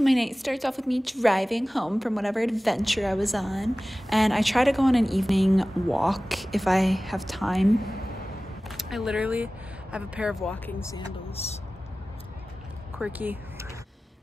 My night starts off with me driving home from whatever adventure I was on, and I try to go on an evening walk if I have time. I literally have a pair of walking sandals. Quirky.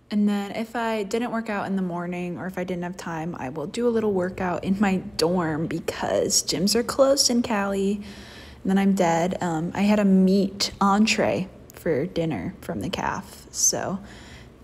And then if I didn't work out in the morning or if I didn't have time, I will do a little workout in my dorm because gyms are closed in Cali. And then I'm dead. Um, I had a meat entree for dinner from the calf. So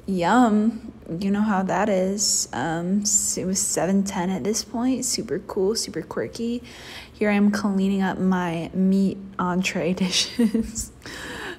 yum. You know how that is. Um it was 710 at this point. Super cool super quirky. Here i am cleaning up my meat entree dishes.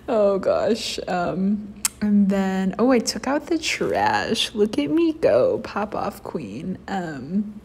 Oh gosh. Um and then oh i took out the trash. Look at me go pop off queen. Um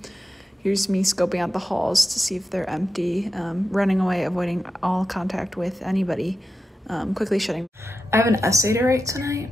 here's me scoping out the halls to see if they're empty. Um, running away avoiding all contact with anybody. Um, quickly shutting. I have an essay to write tonight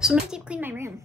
so I'm gonna deep clean my room.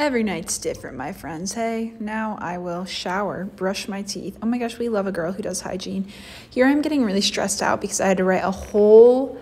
Every night's different, my friends. Hey, now I will shower, brush my teeth. Oh my gosh, we love a girl who does hygiene. Here I'm getting really stressed out because I had to write a whole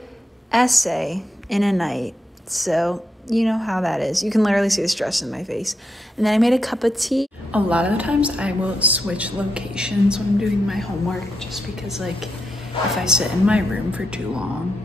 essay in a night. So, you know how that is. You can literally see the stress in my face. And then I made a cup of tea. A lot of the times I will switch locations when I'm doing my homework just because like if I sit in my room for too long.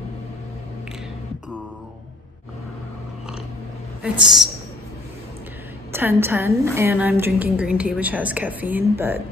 It's 10:10 and I'm drinking green tea which has caffeine, but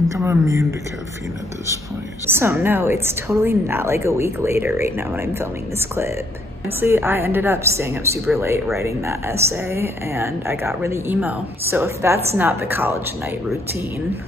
think I'm immune to caffeine at this point. So no, it's totally not like a week later right now when I'm filming this clip. Honestly, I ended up staying up super late writing that essay and I got really emo. So if that's not the college night routine,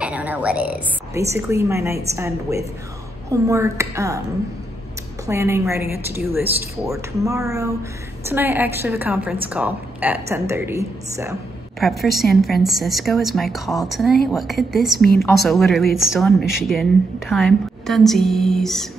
I don't know what is. Basically, my nights end with homework, um, planning, writing a to-do list for tomorrow. Tonight, I actually have a conference call at 10.30, so. Prep for San Francisco is my call tonight. What could this mean? Also, literally, it's still in Michigan time. Dunsies.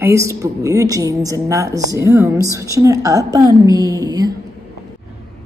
I used BlueJeans and not Zoom, switching it up on me.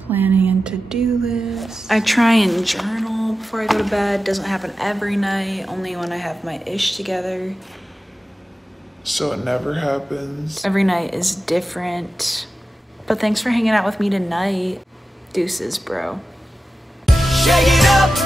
Planning and to-do list. I try and journal before I go to bed. Doesn't happen every night, only when I have my ish together. So it never happens. Every night is different. But thanks for hanging out with me tonight. Deuces, bro.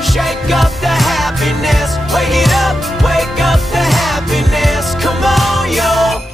Shake up, the happiness. Wake it up, wake up the happiness. Come on, yo.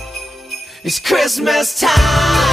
It's Christmas time.